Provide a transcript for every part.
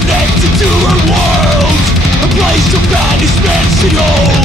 connected to a world A place of banishment, see all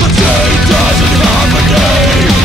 The day doesn't have a name.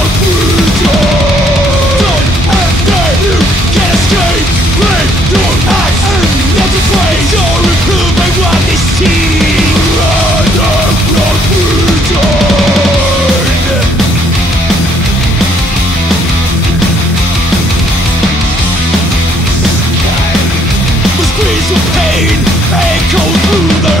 pain echoes through the